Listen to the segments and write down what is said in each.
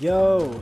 Yo,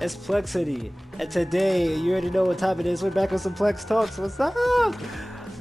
it's Plexity, and today, you already know what time it is, we're back with some Plex Talks, what's up?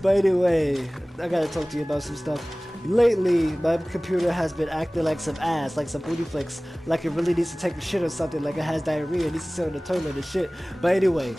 But anyway, I gotta talk to you about some stuff. Lately, my computer has been acting like some ass, like some booty flicks, like it really needs to take a shit or something, like it has diarrhea, it needs to sit on the toilet and shit. But anyway,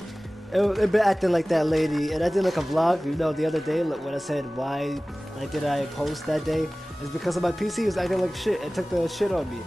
it, it been acting like that lady, and I did like a vlog, you know, the other day, like, when I said why like did I post that day, it's because of my PC was acting like shit, it took the shit on me.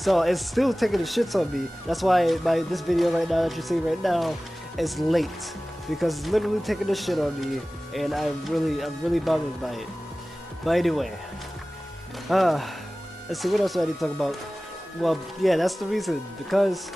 So it's still taking the shits on me. That's why my this video right now that you're seeing right now is late because it's literally taking the shit on me, and I'm really I'm really bothered by it. But anyway, uh, let's see what else do I need to talk about. Well, yeah, that's the reason because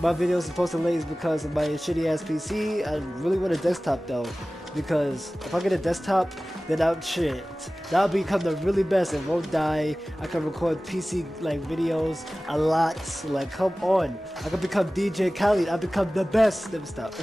my videos are posted late is because of my shitty ass PC. I really want a desktop though because if I get a desktop, then I'm shit. That'll become the really best. It won't die. I can record PC like videos a lot. Like come on, I can become DJ Khaled. I become the best. Me stop.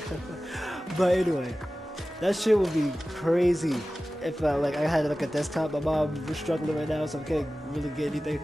but anyway, that shit would be crazy if uh, like I had like a desktop. My mom was struggling right now, so I can't really get anything.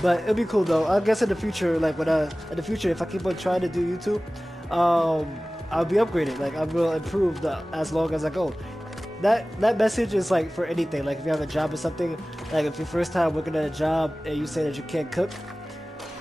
But it'll be cool though. I guess in the future, like when I in the future, if I keep on trying to do YouTube, um, I'll be upgraded. Like I will improve the, as long as I go. That that message is like for anything. Like if you have a job or something. Like if your first time working at a job and you say that you can't cook,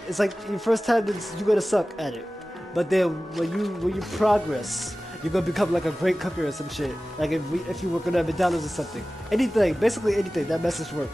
it's like your first time you're gonna suck at it. But then when you when you progress, you're gonna become like a great cooker or some shit. Like if we, if you work at McDonald's or something. Anything, basically anything. That message work.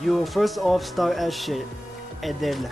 You will first off start as shit, and then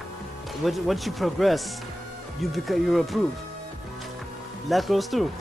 once you progress, you become you improve that goes through.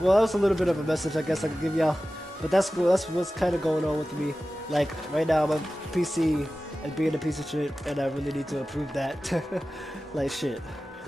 Well, that was a little bit of a message I guess I could give y'all. But that's cool. That's what's kind of going on with me. Like, right now, my PC and being a piece of shit, and I really need to improve that. like, shit.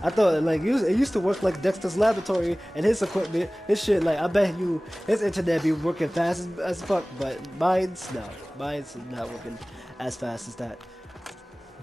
I thought, like, it used to work like Dexter's Laboratory and his equipment, his shit, like, I bet you, his internet be working fast as, as fuck, but mine's, no. Mine's not working as fast as that.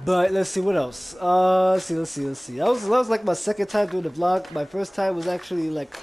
But let's see what else. Uh, let's see, let's see, let's see. That was that was like my second time doing the vlog. My first time was actually like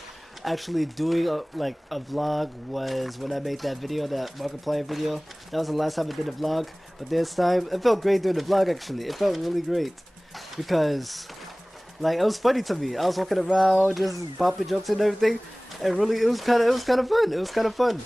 actually doing a, like a vlog was when I made that video, that Markiplier video. That was the last time I did a vlog. But this time, it felt great doing the vlog actually. It felt really great because like it was funny to me. I was walking around just popping jokes and everything, and really it was kind of it was kind of fun. It was kind of fun.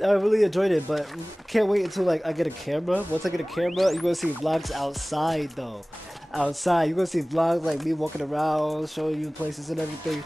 I really enjoyed it, but can't wait until like I get a camera. Once I get a camera, you're gonna see vlogs outside though. Outside, you're gonna see vlogs like me walking around, showing you places and everything.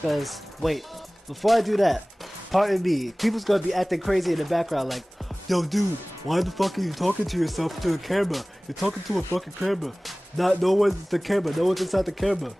Cause wait, before I do that, pardon me, people's gonna be acting crazy in the background like, Yo dude, why the fuck are you talking to yourself to a camera? You're talking to a fucking camera. Not no one's the camera, no one's inside the camera.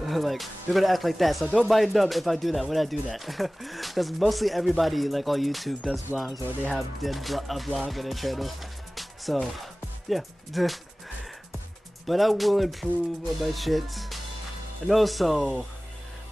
like they're gonna act like that. So don't mind them if I do that when I do that, because mostly everybody like on YouTube does vlogs or they have a vlog on their channel. So yeah, but I will improve on my shit, and also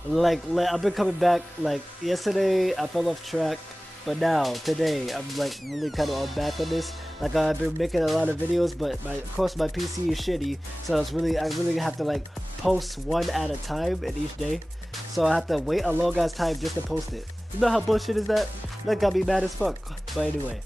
like I've been coming back. Like yesterday, I fell off track. But now, today, I'm like really kind of on back on this. Like I've been making a lot of videos, but my, of course my PC is shitty, so it's really I really have to like post one at a time in each day. So I have to wait a long ass time just to post it. You know how bullshit is that? That got me mad as fuck. But anyway,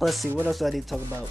let's see. What else do I need to talk about?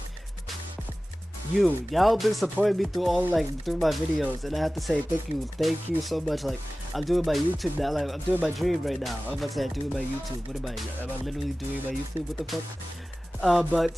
You, y'all been supporting me through all like through my videos, and I have to say thank you, thank you so much. Like I'm doing my YouTube now. Like I'm doing my dream right now. I'm to say I'm doing my YouTube. What am I? Am I literally doing my YouTube? What the fuck? Uh, but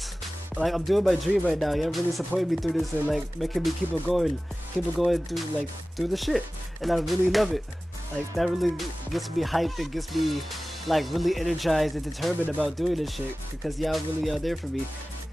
like I'm doing my dream right now. You're really supporting me through this and like making me keep on going, keep on going through like through the shit, and I really love it. Like that really gets me hyped and gets me like really energized and determined about doing this shit because y'all really are there for me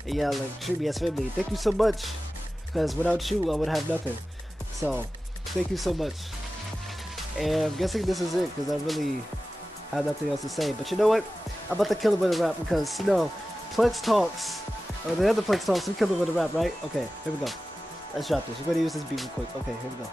and y'all like treat me as family. Thank you so much because without you I would have nothing. So thank you so much. And I'm guessing this is it because I really have nothing else to say. But you know what? I'm about to kill it with a rap because you know Plex Talks Oh, the other Plex Talks, we kill it with a rap, right? Okay, here we go. Let's drop this. We're gonna use this beat real quick. Okay, here we go.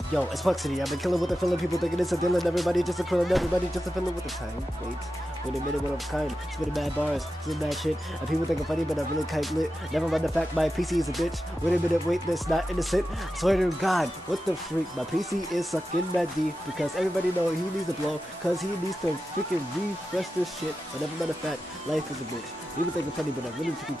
Yo, it's Plexity. I've been killing with the feeling. People thinking it's a Dylan. Everybody just a killing. Everybody just a feeling with the time. Wait, wait a minute. What I'm kind. Spitting mad bars. Spitting mad shit. And people think I'm funny, but I'm really kite lit. Never mind the fact my PC is a bitch. Wait a minute. Wait, that's not innocent. Swear to God. What the freak? My PC is sucking mad deep because everybody know he needs a blow because he needs to freaking refresh this shit. But never mind the fact life is a bitch. People think I'm funny, but I'm really freaking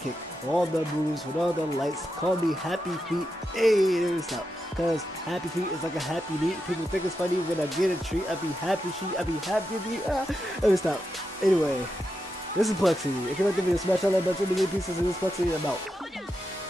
kick. All the moves with all the lights. Call me Happy Feet. Hey, there's out. Cause Happy Feet is like a happy meat. People think it's funny when I get a treat. I be happy sheet. I be happy meat. Ah, let me stop. Anyway, this is Plexity. If you like the video, smash that like button, million pieces of this Plexity. I'm out.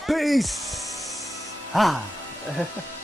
Peace. Ah.